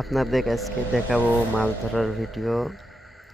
আপনাদের আজকে দেখাবো মাছ ধরার ভিডিও।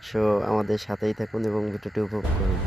সো আমাদের সাথেই থাকুন এবং ভিডিওটি উপভোগ করুন।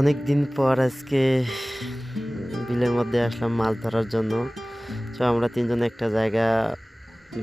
অনেক দিন পর আজকে বিলের মধ্যে আসলাম মাছ ধরার জন্য। তো আমরা তিনজন একটা জায়গা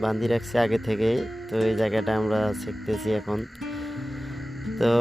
বান্ধি রাখছি আগে থেকেই। তো এই জায়গাটা আমরা শিখতেছি এখন। তো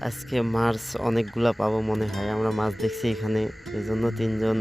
আজকে মাছ অনেকগুলা পাবো মনে হয়। আমরা মাছ দেখছি এখানে। এই জন্য তিনজন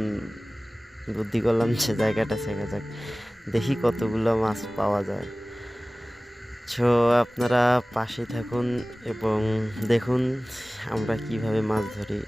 বুদ্ধি করলাম সে জায়গাটা শেখা যাক। দেখি কতগুলো মাছ পাওয়া যায়। তো আপনারা পাশে থাকুন এবং দেখুন আমরা কীভাবে মাছ ধরি।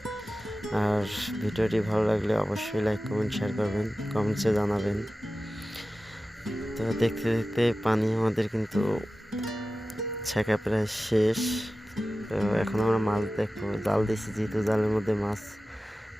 আর ভিডিওটি ভালো লাগলে অবশ্যই লাইক কমেন্ট শেয়ার করবেন কমেন্টসে জানাবেন। তো দেখতে দেখতে পানি আমাদের কিন্তু ছেঁকা প্রায় শেষ। এখন আমরা মাছ দেখব। জাল দিছি যেহেতু জালের মধ্যে মাছ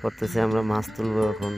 পড়তেছে, আমরা মাছ তুলবো এখন।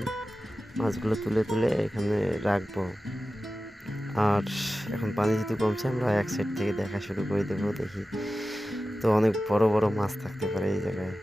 মাছগুলো তুলে তুলে এখানে রাখব। আর এখন পানি যেহেতু কমছে, আমরা এক সাইড থেকে দেখা শুরু করে দেবো, দেখি। তো অনেক বড় বড় মাছ থাকতে পারে এই জায়গায়।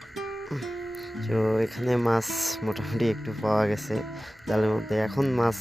তো এখানে মাছ মোটামুটি একটু পাওয়া গেছে জালের মধ্যে। এখন মাছ,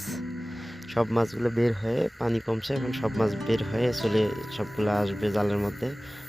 সব মাছগুলো বের হয়ে পানি কমছে, এখন সব মাছ বের হয়ে চলে, সবগুলো আসবে জালের মধ্যে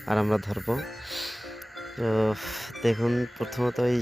আর আমরা ধরবো। তো দেখুন, প্রথমত এই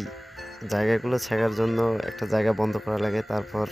জায়গাগুলো ছেঁকার জন্য একটা জায়গা বন্ধ করা লাগে, তারপর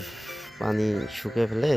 পানি শুকিয়ে ফেলে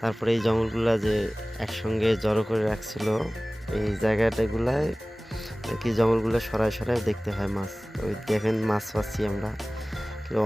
তারপরে এই জঙ্গলগুলা যে একসঙ্গে জড়ো করে রাখছিল, এই জায়গাটাগুলায় কি জঙ্গলগুলো সরায় সরায় দেখতে হয় মাছ। ওই দেখেন মাছ পাচ্ছি আমরা।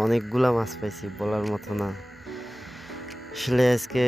অনেকগুলা মাছ পাইছি, বলার মতো না। আসলে আজকে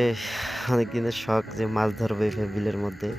অনেক দিনের শখ যে মাছ ধরবো এইভাবে বিলের মধ্যে।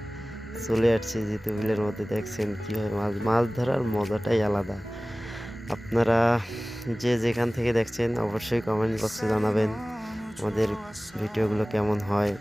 চলে আসছি যেহেতু বিলের মধ্যে, দেখছেন কীভাবে মাছ মাছ ধরার মজাটাই আলাদা। আপনারা যে যেখান থেকে দেখছেন অবশ্যই কমেন্ট বক্সে জানাবেন আমাদের ভিডিওগুলো কেমন হয়,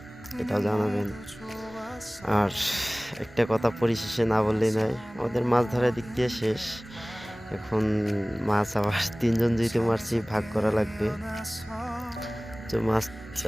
এটাও জানাবেন। আর একটা কথা পরিশেষে না বললেই নয়, আমাদের মাছ ধরার দিক দিয়ে শেষ। এখন মাছ আবার তিনজন যেহেতু মারছি, ভাগ করা লাগবে। তো মাছ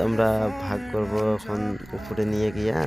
আমরা ভাগ করব এখন উপরে নিয়ে গিয়া,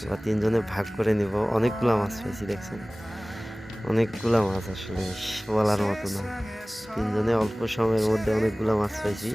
আমরা তিনজনে ভাগ করে নিব। অনেকগুলা মাছ পেয়েছি, দেখছেন? অনেকগুলা মাছ আসলে, বলার মতো না। তিনজনে অল্প সময়ের মধ্যে অনেকগুলা মাছ পাইছি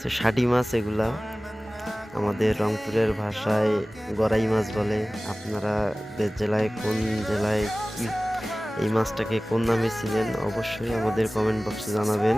তো ষাটি মাছ এগুলা। আমাদের রংপুরের ভাষায় গড়াই মাছ বলে। আপনারা যে জেলায় কোন জেলায় কি এই মাছটাকে কোন নামে ছিলেন অবশ্যই আমাদের কমেন্ট বক্সে জানাবেন।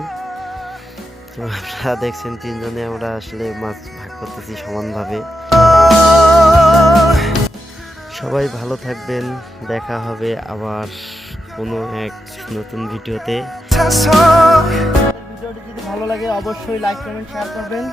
তো আপনারা দেখছেন তিনজনে আমরা আসলে মাছ ভাগ করতেছি সমানভাবে। সবাই ভালো থাকবেন দেখা হবে আবার কোনো এক নতুন ভিডিওতে। ভিডিওটি যদি ভালো লাগে অবশ্যই লাইক কমেন্ট শেয়ার করবেন।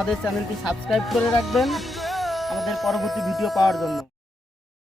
আমাদের চ্যানেলটি সাবস্ক্রাইব করে রাখবেন আমাদের পরবর্তী ভিডিও পাওয়ার জন্য।